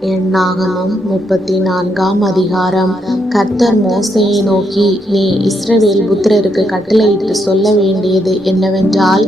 எண்ணாகமம் முப்பத்தி நான்காம் அதிகாரம். கர்த்தர் மோசையை நோக்கி நீ இஸ்ரவேல் புத்திரருக்கு கட்டளையிட்டு சொல்ல வேண்டியது என்னவென்றால்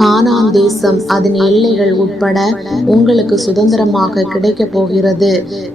கானான் தேசம் அதன் எல்லைகள் உட்பட உங்களுக்கு சுதந்திரமாக கிடைக்கப் போகிறது.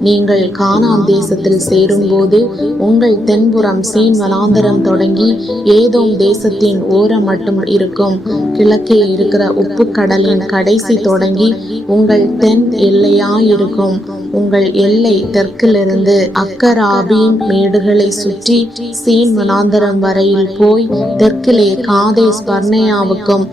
நீங்கள் கானான் தேசத்தில் சேரும்போது உங்கள் தென்புறம் சீன் வனாந்தரம் தொடங்கி ஏதோம் தேசத்தின் ஓரம் மட்டும் இருக்கும். கிழக்கே இருக்கிற உப்புக்கடலின் கடைசி தொடங்கி உங்கள் தென் எல்லையாயிருக்கும். உங்கள் எல்லை தெற்கிலிருந்து அக்கராபீம் மேடுகளை சுற்றி சீன் வனாந்தரம் வரையில் போய் தெற்கிலே காதே பர்னேயாவுக்கும்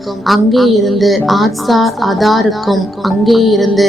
அங்கே இருந்து ஆத்சார் அதாருக்கும் அங்கே இருந்து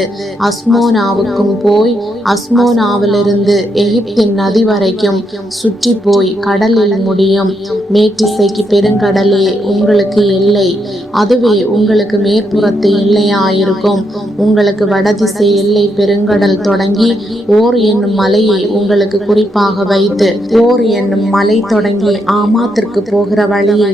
அஸ்மோனாவுக்கும் போய் அஸ்மோனாவிலிருந்து எகிப்தின் நதி வரைக்கும் சுற்றி போய் கடலில் முடியும். மேட்டிசைக்கு பெருங்கடலே உங்களுக்கு எல்லை அதுவே உங்களுக்கு மேற்புறத்து எல்லையாயிருக்கும். உங்களுக்கு வடதிசை எல்லை பெருங்கடல் தொடங்கி ஓர் என்னும் மலையை உங்களுக்கு குறிப்பாக வைத்து ஓர் என்னும் மலை தொடங்கி ஆமாத்திற்கு போகிற வழியை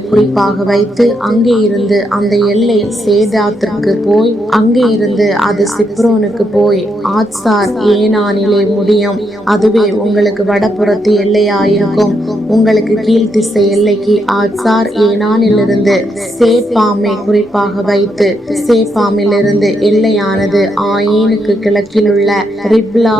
குறிப்பாக வைத்து அங்கே இருந்து அந்த எல்லை சேதாத்திற்கு போய் அங்கே இருந்து அது சிப்ரோனுக்கு போய் ஆத்சார் ஏனானிலே முடியும். அதுவே உங்களுக்கு வடபுறத்து எல்லையாயிருக்கும். உங்களுக்கு கீழ்த்திசை எல்லைக்கு ஆசார் ஏனானிலிருந்து சேப்பாமை குறிப்பாக வைத்து சேப்பாமிலிருந்து எல்லையானது ஆயேனுக்கு கிழக்கில் உள்ள ரிப்லா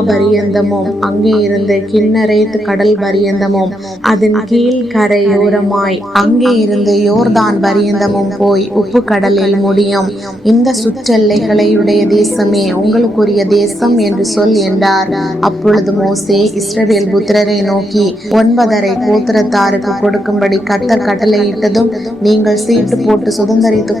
பரியந்தமும் அங்கே இருந்து கிண்ணரேத் கடல் பரியந்தமும் அதன் கீழ் கரையோரமாய் அங்கே இருந்து யோர்தான் பரியந்தமும் போய் உப்பு கடலில் முடியும். இந்த சுற்றெல்லைகளையுடைய தேசமே உங்களுக்குரிய தேசம் என்று சொல் என்றார். அப்பொழுது மோசே இஸ்ரவேல் புத்திரரை நோக்கி ஒன்பதரை கோத்திரத்தாருக்கு கொடுக்கும்படி கர்த்தர் கட்டளையிட்டதும் நீங்கள் சீட்டு போட்டு சுதந்திரித்துக்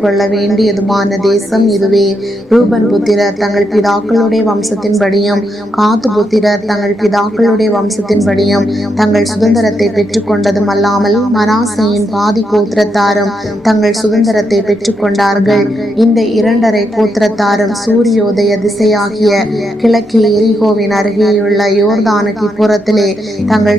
கொள்ள வேண்டியதுமான தேசம் இதுவே. ரூபன் புத்திரர் தங்கள் பிதாக்களுடைய வம்சத்தின்படியும் காத்து புத்திரர் தங்கள் பிதாக்களுடைய வம்சத்தின்படியும் தங்கள் சுதந்திரத்தை பெற்றுக்கொண்டதும் அல்லாமல் மனாசையின் பாதி கோத்திரத்தாரும் தங்கள் சுதந்திரத்தை பெற்றுக்கொண்டார்கள். இந்த இரண்டரை கோத்திரத்தாரும் சூரியோதய திசையாகிய கிழக்கே எரிகோவின் அருகேயுள்ள யோர்தானுக்கு புறத்திலே தங்கள்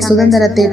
சுதந்திரத்தை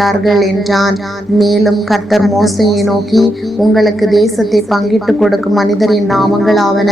கொண்டார்கள் என்றான். மேலும் கர்த்தர் மோசையை நோக்கி உங்களுக்கு தேசத்தை பங்கிட்டு கொடுக்கும் மனிதரின் நாமங்களாவன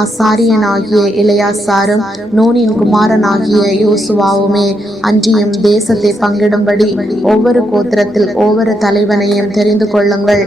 ஆசாரியனாகிய இளையாசாரும் நூனின் குமாரனாகிய யோசுவாவுமே அன்றியும் தேசத்தை பங்கிடும்படி ஒவ்வொரு கோத்திரத்தில் ஒவ்வொரு தலைவனையும் தெரிந்து கொள்ளுங்கள்.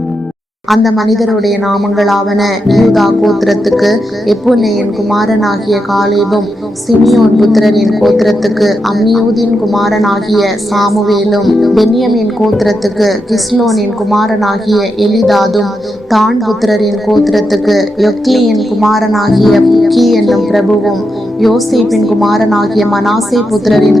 அந்த மனிதருடைய நாமங்களாவன யூதா கோத்திரத்துக்கு எப்புனேயின் குமாரனாகிய காலேபும் சிமியோன் புத்திரரின் கோத்திரத்துக்கு அம்மியூதின் குமாரனாகிய சாமுவேலும் பென்யமின் கோத்திரத்துக்கு கிஸ்லோனின் குமாரனாகிய எலிதாதும் தான் புத்திரரின் கோத்திரத்துக்கு யொக்லியின் குமாரனாகிய கி என்னும் பிரபுவும் யோசேப்பின் குமாரனாகிய மனாசே புத்திரரின்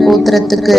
கோத்திரத்துக்கு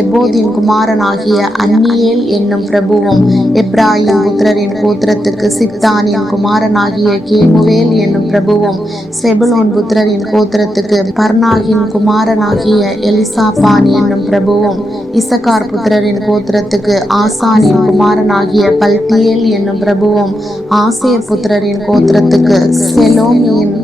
எபோதின் குமாரனாகிய அன்னியேல் என்னும் பிரபுவும் எப்ராயிம் புத்திரரின் கோத்திரத்துக்கு சிப்தானின் குமாரனாகிய கேமுவேல் என்னும் பிரபுவும் செபுலோன் புத்திரரின் கோத்திரத்துக்கு பர்னாகின் குமாரனாகிய எலிசாபான் என்னும் பிரபுவும் இசக்கார் புத்திரரின் கோத்திரத்துக்கு ஆசானின் குமாரனாகிய பல்தியேல் என்னும் பிரபுவும் ஆசேர் புத்திரரின் கோத்திரத்துக்கு செலோமியின்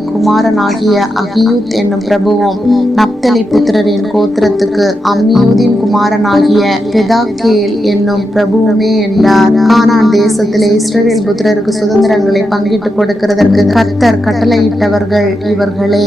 குமாரனாகிய அகியூத் என்னும் பிரபுவும் நப்தலி புத்திரரின் கோத்திரத்துக்கு அம்மியூதின் குமாரனாகிய பெதாக்கேல் என்னும் பிரபுவுமே என்றார். கானான் தேசத்திலே இஸ்ரேல் புத்திரருக்கு சுதந்திரங்களை பங்கிட்டு கொடுக்கிறதற்கு கர்த்தர் கட்டளையிட்டவர்கள் இவர்களே.